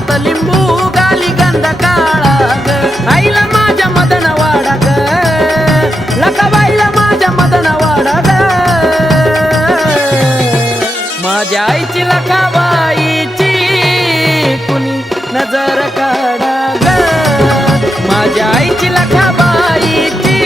घालत लिंबू गाली गंध काळा ग माझ्या मदन ग लकाबाईला माझ्या मदन वाडा ग माझ्या आईची लकाबाईची कुणी नजर काढा ग माझ्या आईची लकाबाईची